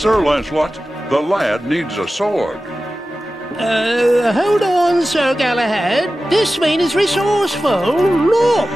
Sir Lancelot, the lad needs a sword. Uh, hold on, Sir Galahad. This man is resourceful. Look!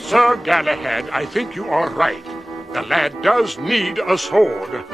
Sir Galahad, I think you are right. The lad does need a sword.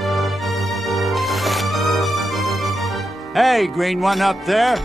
Hey, green one up there.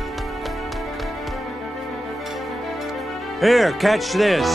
Here, catch this.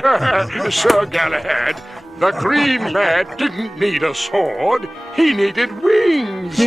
Sir Galahad, the green lad didn't need a sword. He needed wings. I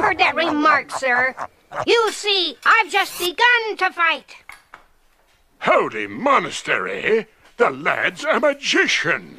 heard that remark, sir. You see, I've just begun to fight. Holy monastery! The lad's a magician.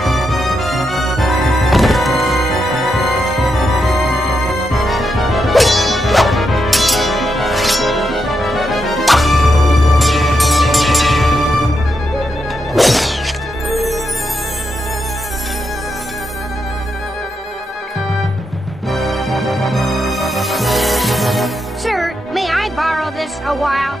Sir, may I borrow this a while?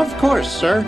Of course, sir.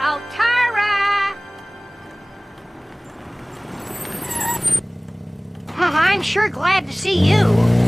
Altara! I'm sure glad to see you.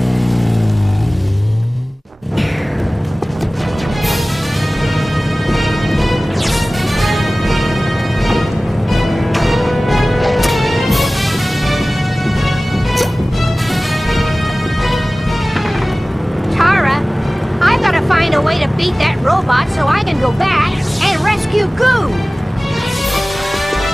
Way to beat that robot so I can go back and rescue Goo.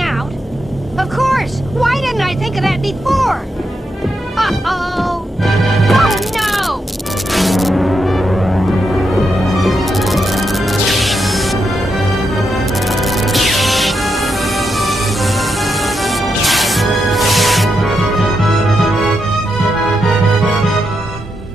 out? Of course! Why didn't I think of that before? Uh-oh! Oh, no!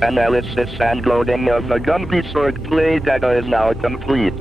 analysis and loading of the Gumby sword play data is now complete.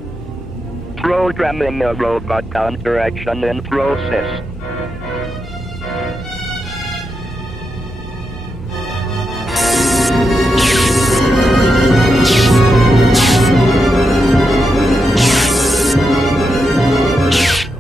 Programming of robot on direction in process.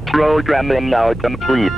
Programming now complete.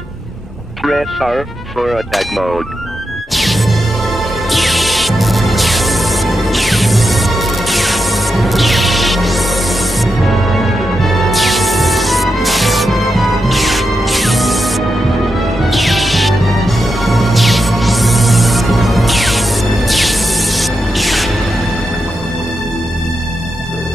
Press R for attack mode.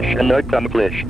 Mission accomplished.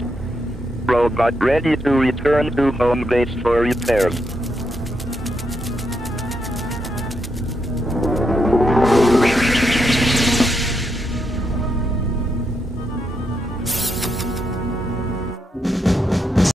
Robot ready to return to home base for repairs.